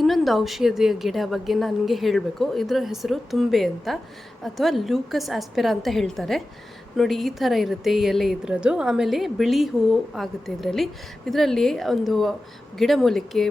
ಇನ್ನೊಂದು ಔಷಧಿಯ ಗಿಡ ಬಗ್ಗೆ ನನಗೆ ಹೇಳಬೇಕು. ಇದರ ಹೆಸರು ತುಂಬೆ ಅಂತ ಅಥವಾ ಲೂಕಸ್ ಆಸ್ಪೆರಾ ಅಂತ ಹೇಳ್ತಾರೆ. ನೋಡಿ, ಈ ಥರ ಇರುತ್ತೆ ಎಲೆ ಇದರದ್ದು. ಆಮೇಲೆ ಬಿಳಿ ಹೂವು ಆಗುತ್ತೆ ಇದರಲ್ಲಿ. ಇದರಲ್ಲಿ ಒಂದು ಗಿಡಮೂಲಿಕೆ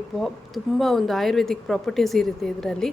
ತುಂಬ ಒಂದು ಆಯುರ್ವೇದಿಕ್ ಪ್ರಾಪರ್ಟೀಸ್ ಇರುತ್ತೆ ಇದರಲ್ಲಿ.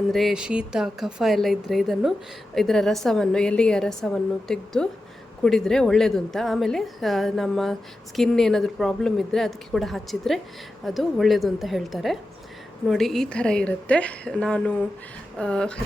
ಅಂದರೆ ಶೀತ, ಕಫ ಎಲ್ಲ ಇದ್ದರೆ ಇದನ್ನು, ಇದರ ರಸವನ್ನು, ಎಲೆಯ ರಸವನ್ನು ತೆಗೆದು ಕುಡಿದರೆ ಒಳ್ಳೆಯದು ಅಂತ. ಆಮೇಲೆ ನಮ್ಮ ಸ್ಕಿನ್ ಏನಾದರೂ ಪ್ರಾಬ್ಲಮ್ ಇದ್ದರೆ ಅದಕ್ಕೆ ಕೂಡ ಹಚ್ಚಿದರೆ ಅದು ಒಳ್ಳೆಯದು ಅಂತ ಹೇಳ್ತಾರೆ. ನೋಡಿ ಈ ಥರ ಇರುತ್ತೆ. ನಾನು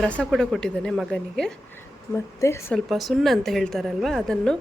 ರಸ ಕೂಡ ಕೊಟ್ಟಿದ್ದೇನೆ ಮಗನಿಗೆ. ಮತ್ತು ಸ್ವಲ್ಪ ಸುಣ್ಣ ಅಂತ ಹೇಳ್ತಾರಲ್ವ, ಅದನ್ನು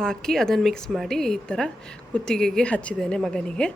ಹಾಕಿ ಅದನ್ನು ಮಿಕ್ಸ್ ಮಾಡಿ ಈ ಥರ ಕುತ್ತಿಗೆಗೆ ಹಚ್ಚಿದ್ದೇನೆ ಮಗನಿಗೆ.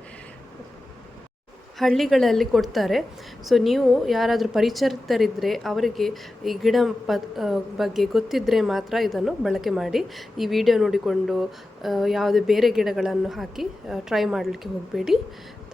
ಹಳ್ಳಿಗಳಲ್ಲಿ ಕೊಡ್ತಾರೆ. ಸೊ ನೀವು ಯಾರಾದರೂ ಪರಿಚರಿತರಿದ್ದರೆ ಅವರಿಗೆ ಈ ಗಿಡ ಪ ಬಗ್ಗೆ ಗೊತ್ತಿದ್ದರೆ ಮಾತ್ರ ಇದನ್ನು ಬಳಕೆ ಮಾಡಿ. ಈ ವಿಡಿಯೋ ನೋಡಿಕೊಂಡು ಯಾವುದೇ ಬೇರೆ ಗಿಡಗಳನ್ನು ಹಾಕಿ ಟ್ರೈ ಮಾಡಲಿಕ್ಕೆ ಹೋಗಬೇಡಿ.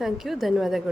ಥ್ಯಾಂಕ್ ಯು ಧನ್ಯವಾದಗಳು.